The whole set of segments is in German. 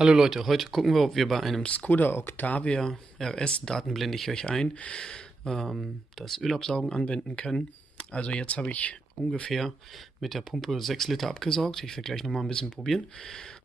Hallo Leute, heute gucken wir, ob wir bei einem Skoda Octavia RS, Daten blende ich euch ein, ähm, das Ölabsaugen anwenden können. Also jetzt habe ich ungefähr mit der Pumpe 6 Liter abgesaugt. Ich werde gleich nochmal ein bisschen probieren,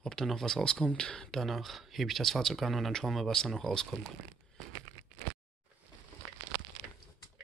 ob da noch was rauskommt. Danach hebe ich das Fahrzeug an und dann schauen wir, was da noch rauskommt.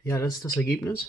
Ja, das ist das Ergebnis.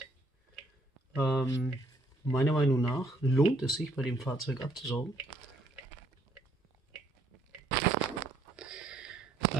Ähm, meiner Meinung nach lohnt es sich, bei dem Fahrzeug abzusaugen.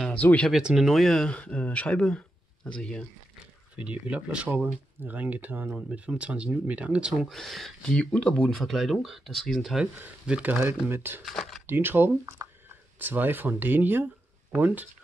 Äh, so, ich habe jetzt eine neue äh, Scheibe, also hier für die Ölablassschraube reingetan und mit 25 Newtonmeter angezogen. Die Unterbodenverkleidung, das Riesenteil, wird gehalten mit den Schrauben, zwei von denen hier und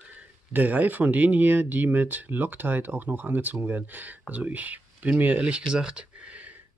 drei von denen hier, die mit Loctite auch noch angezogen werden. Also ich bin mir ehrlich gesagt,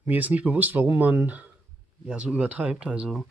mir ist nicht bewusst, warum man ja so übertreibt. Also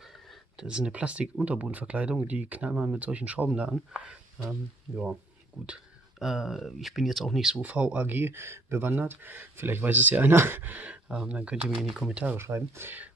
das ist eine Plastik-Unterbodenverkleidung, die knallt man mit solchen Schrauben da an. Ähm, ja, gut. Äh, ich bin jetzt auch nicht so VAG bewandert. Vielleicht weiß es ja einer. Ähm, dann könnt ihr mir in die Kommentare schreiben.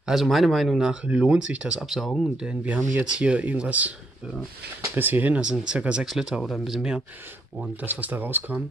Also meiner Meinung nach lohnt sich das Absaugen, denn wir haben jetzt hier irgendwas äh, bis hierhin, das sind circa 6 Liter oder ein bisschen mehr. Und das, was da rauskam,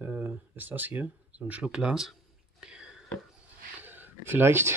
äh, ist das hier, so ein Schluck Glas. Vielleicht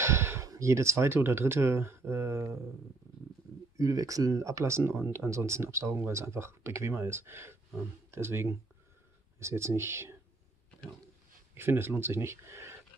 jede zweite oder dritte äh, Ölwechsel ablassen und ansonsten absaugen, weil es einfach bequemer ist. Ja, deswegen ist jetzt nicht, ja, ich finde, es lohnt sich nicht,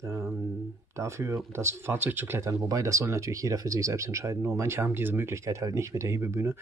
ähm, dafür das Fahrzeug zu klettern. Wobei, das soll natürlich jeder für sich selbst entscheiden. Nur manche haben diese Möglichkeit halt nicht mit der Hebebühne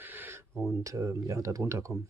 und ähm, ja, da drunter kommen.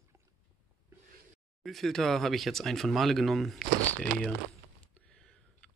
Ölfilter habe ich jetzt einen von Male genommen. Das ist der hier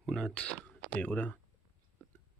100, nee, oder?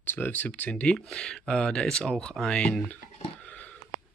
1217D. Äh, da ist auch ein, ähm,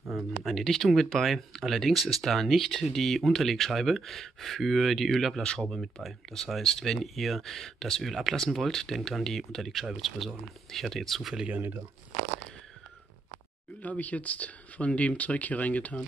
eine Dichtung mit bei. Allerdings ist da nicht die Unterlegscheibe für die Ölablassschraube mit bei. Das heißt, wenn ihr das Öl ablassen wollt, denkt dran, die Unterlegscheibe zu besorgen. Ich hatte jetzt zufällig eine da. Öl habe ich jetzt von dem Zeug hier reingetan.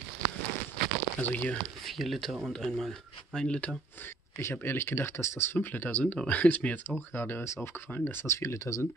Also hier 4 Liter und einmal 1 Liter. Ich habe ehrlich gedacht, dass das 5 Liter sind, aber ist mir jetzt auch gerade erst aufgefallen, dass das 4 Liter sind.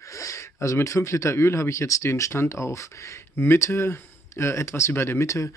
Also mit 5 Liter Öl habe ich jetzt den Stand auf Mitte, äh, etwas über der Mitte.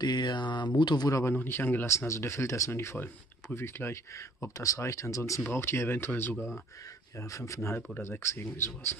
Der Motor wurde aber noch nicht angelassen, also der Filter ist noch nicht voll. Prüfe ich gleich, ob das reicht. Ansonsten braucht ihr eventuell sogar ja, 5,5 oder 6, irgendwie sowas.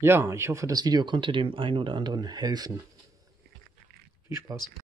Ja, ich hoffe, das Video konnte dem einen oder anderen helfen. Viel Spaß.